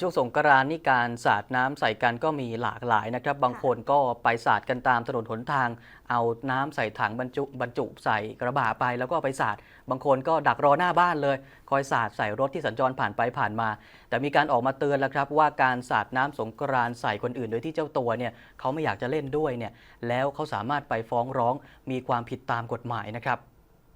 ช่วงสงกรานต์นี่การสาดน้ำใส่กันก็มีหลากหลายนะครับ บางคนก็ไปสาดกันตามถนนหนทาง เอาน้ำใส่ถังบรรจุบรรจุใส่กระบะไปแล้วก็เอาไปสาด บางคนก็ดักรอหน้าบ้านเลย คอยสาดใส่รถที่สัญจรผ่านไปผ่านมา แต่มีการออกมาเตือนแล้วครับว่าการสาดน้ำสงกรานต์ใส่คนอื่นโดยที่เจ้าตัวเนี่ยเขาไม่อยากจะเล่นด้วยเนี่ยแล้วเขาสามารถไปฟ้องร้องมีความผิดตามกฎหมายนะครับ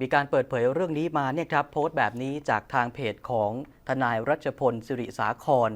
มีการเปิดเผยเรื่องนี้มาเนี่ยครับโพสต์แบบนี้จากทางเพจของทนายรัชพลสิริสาคร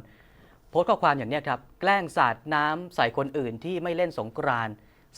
โพสต์ข้อความอย่างนี้ครับ แกล้งสาดน้ำใส่คนอื่นที่ไม่เล่นสงกราน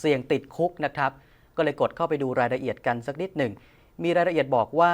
เสี่ยงติดคุกนะครับ ก็เลยกดเข้าไปดูรายละเอียดกันสักนิดหนึ่ง มีรายละเอียดบอกว่า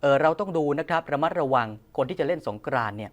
เออเราต้องดูนะครับระมัดระวังคนที่จะเล่นสงกรานเนี่ย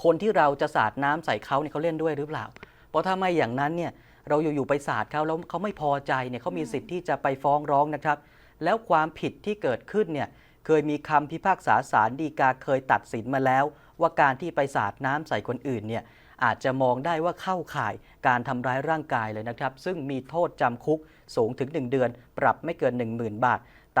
คนที่เราจะสาดน้ำใส่เขาเนี่ยเขาเล่นด้วยหรือเปล่า เพราะถ้าไม่อย่างนั้นเนี่ยเราอยู่ๆไปสาดเขาแล้วเขาไม่พอใจเนี่ยเขามีสิทธิ์ที่จะไปฟ้องร้องนะครับ แล้วความผิดที่เกิดขึ้นเนี่ยเคยมีคำพิพากษาศาลฎีกาเคยตัดสินมาแล้ว ว่าการที่ไปสาดน้ำใส่คนอื่นเนี่ยอาจจะมองได้ว่าเข้าข่ายการทำร้ายร่างกายเลยนะครับ ซึ่งมีโทษจำคุกสูงถึง 1 เดือน ปรับไม่เกิน 10,000 บาท ต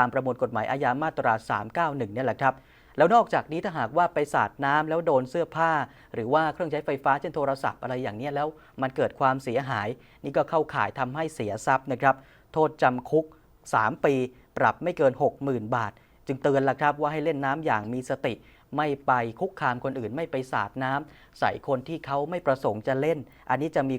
ามประมวลกฎหมายอาญามาตรา 391 เนี่ยแหละครับ แล้วนอกจากนี้ถ้าหากว่าไปสาดน้ำแล้วโดนเสื้อผ้า หรือว่าเครื่องใช้ไฟฟ้าเช่นโทรศัพท์อะไรอย่างนี้แล้ว มันเกิดความเสียหาย นี่ก็เข้าข่ายทำให้เสียทรัพย์นะครับ โทษจำคุก 3 ปี ปรับไม่เกิน 60,000 บาท จึงเตือนละครับว่าให้เล่นน้ำอย่างมีสติ ไม่ไปคุกคามคนอื่นไม่ไปสาดน้ำใส่คนที่เขาไม่ประสงค์จะเล่น อันนี้จะมี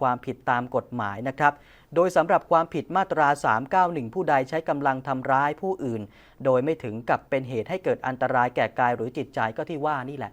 ความผิดตามกฎหมายนะครับโดยสำหรับความผิดมาตรา 391 ผู้ใดใช้กำลังทำร้ายผู้อื่น โดยไม่ถึงกับเป็นเหตุให้เกิดอันตรายแก่กายหรือจิตใจก็ที่ว่านี่แหละ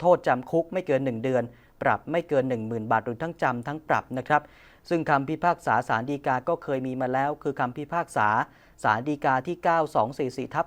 โทษจำคุกไม่เกิน 1 เดือน ปรับไม่เกิน 10,000 บาทหรือทั้งจำทั้งปรับนะครับ ซึ่งคำพิพากษาสารดีกาก็เคยมีมาแล้ว คือคำพิพากษาสารดีกาที่ 9244ทับ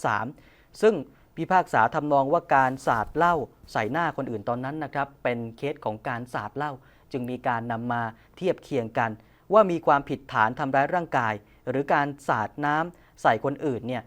2553 ซึ่งพิพากษาทำนองว่าการสาดเหล้าใส่หน้าคนอื่นตอนนั้นนะครับ เป็นเคสของการสาดเหล้าจึงมีการนำมาเทียบเคียงกัน ว่ามีความผิดฐานทำร้ายร่างกาย หรือการสาดน้ำใส่คนอื่นเนี่ย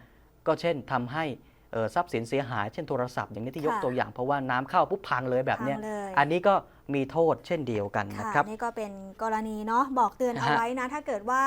ก็เช่นทำให้เอ่อทรัพย์สินเสียหาย เช่นโทรศัพท์อย่างนี้ที่ยกค่ะตัวอย่างเพราะว่าน้ำเข้าปุ๊บพังเลยแบบเนี้ยพังเลยอันนี้ก็ มีโทษเช่นเดียวกันนะค่ะครับนี่ก็เป็นกรณีเนาะบอกเตือนเอาฮะไว้นะ ถ้าเกิดว่า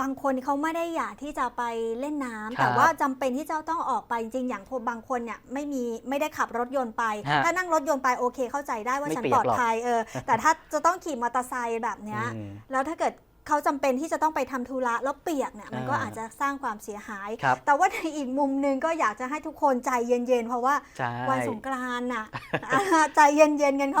บางคนเขาไม่ได้อยากที่จะไปเล่นน้ำครับแต่ว่าจำเป็นที่จะต้องออกไปจริง ๆ อย่างบางคนเนี่ยไม่มีไม่ได้ขับรถยนต์ไปฮะถ้านั่งรถยนต์ไปโอเคเข้าใจได้ว่าไม่ฉันเปียปกลอดหรอกภัยเออแต่ถ้าจะต้องขี่มอเตอร์ไซค์แบบเนี้ยอืมแล้วถ้าเกิด เขาจำเป็นที่จะต้องไปทำธุระแล้วเปียกเนี่ยมันก็อ่าอาจจะสร้างความเสียหายครับแต่ว่าในอีกมุมหนึงก็อยากจะให้ทุกคนใจเย็นๆ เพราะว่าใช่วันสงกรานต์น่ะอ่าใจเย็นๆกันเข้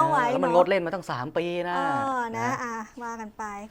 าไว้แล้วมันเนาะงดเล่นมาตั้ง 3 ปีนะเออนะอะว่ากันไป